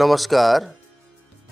नमस्कार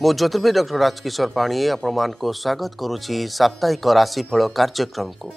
ମୁଁ ଜ୍ୟୋତିର୍ମୟ ଡକ୍ଟର ରାଜକିଶୋର ପାଣି ଆପଣମାନଙ୍କୁ ସ୍ୱାଗତ କରୁଛି ସାପ୍ତାହିକ ରାଶିଫଳ କାର୍ଯ୍ୟକ୍ରମକୁ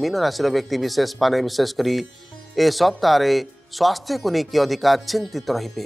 ମୀନ ରାଶିର ବ୍ୟକ୍ତିବିଶେଷ ମାନେ ବିଶେଷ କରି ଏ ସପ୍ତାହରେ ସ୍ୱାସ୍ଥ୍ୟକୁ ନେଇକି ଅଧିକା ଚିନ୍ତିତ ରହିବେ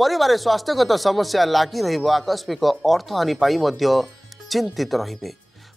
ପରିବାରରେ ସ୍ୱାସ୍ଥ୍ୟଗତ ସମସ୍ୟା ଲାଗି ରହିବ ଆକସ୍ମିକ ଅର୍ଥହାନି ପାଇଁ ମଧ୍ୟ ଚିନ୍ତିତ ରହିବେ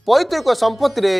ପୈତୃକ ସମ୍ପତ୍ତିରେ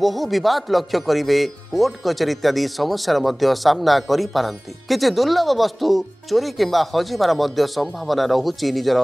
ବହୁ ବିବାଦ ଲକ୍ଷ୍ୟ କରିବେ କୋର୍ଟ କଚେରୀ ଇତ୍ୟାଦି ସମସ୍ୟାର ମଧ୍ୟ ସାମ୍ନା କରିପାରନ୍ତି କିଛି ଦୁର୍ଲଭ ବସ୍ତୁ ଚୋରି କିମ୍ବା ହଜିବାର ମଧ୍ୟ ସମ୍ଭାବନା ରହୁଛି ନିଜର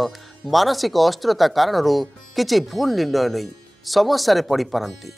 ମାନସିକ ଅସ୍ଥିରତା କାରଣରୁ କିଛି ଭୁଲ ନିର୍ଣ୍ଣୟ ନେଇ ସମସ୍ୟାରେ ପଡ଼ିପାରନ୍ତି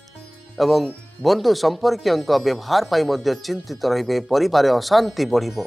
ଏବଂ ବନ୍ଧୁ ସମ୍ପର୍କୀୟଙ୍କ ବ୍ୟବହାର ପାଇଁ ମଧ୍ୟ ଚିନ୍ତିତ ରହିବେ ପରିବାରରେ ଅଶାନ୍ତି ବଢ଼ିବ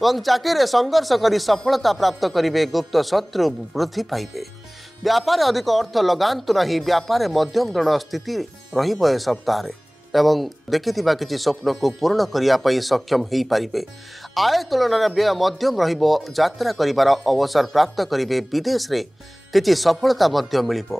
ଏବଂ ଚାକିରିରେ ସଂଘର୍ଷ କରି ସଫଳତା ପ୍ରାପ୍ତ କରିବେ ଗୁପ୍ତ ଶତ୍ରୁ ବୃଦ୍ଧି ପାଇବେ ব্যাপারে অধিক অর্থ লগানত রই ব্যাপারে मध्यम দন স্থিতি রইব এই সপ্তাহে এবং দেখিতিবা কিছি স্বপ্ন কো পূর্ণ করিয়া পাই সক্ষম হই পারিবে আয় তুলনা রা ব্যয় मध्यम রইব যাত্রা করিবার অবসর প্রাপ্ত করিবে বিদেশ রে তিটি সফলতা মধ্য মিলিব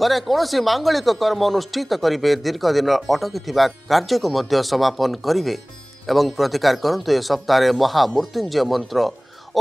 করে কোনসি মাঙ্গলিক কর্ম অনুষ্ঠিত করিবে দীর্ঘ দিন অটকি থিবা কার্য কো মধ্য সমাপন করিবে এবং প্রতিকার করন্ত এই সপ্তাহে মহা মূর্তিঞ্জয় মন্ত্র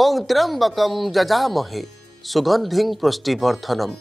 ওং ত্রিমবকম জজামহে सुगन्धिं पुष्टिवर्धनम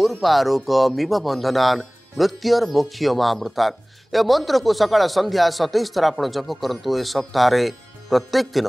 ओर्पारोकमिव बन्धनान् मृत्युर्मुख्यमामृतान् ଏ ମନ୍ତ୍ରକୁ ସକାଳ ସନ୍ଧ୍ୟା ସତେଇଶ ଥର ଆପଣ ଜପ କରନ୍ତୁ ଏ ସପ୍ତାହରେ ପ୍ରତ୍ୟେକ ଦିନ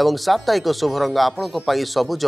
ଏବଂ ସାପ୍ତାହିକ ଶୁଭ ରଙ୍ଗ ଆପଣଙ୍କ ପାଇଁ ସବୁଜ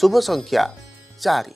ଶୁଭ ସଂଖ୍ୟା ଚାରି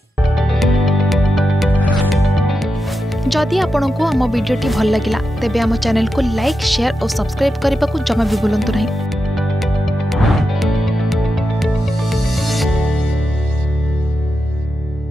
ଯଦି ଆପଣଙ୍କୁ ଆମ ଭିଡ଼ିଓଟି ଭଲ ଲାଗିଲା ତେବେ ଆମ ଚ୍ୟାନେଲକୁ ଲାଇକ୍ ସେୟାର ଓ ସବସ୍କ୍ରାଇବ୍ କରିବାକୁ ଜମା ବି ଭୁଲନ୍ତୁ ନାହିଁ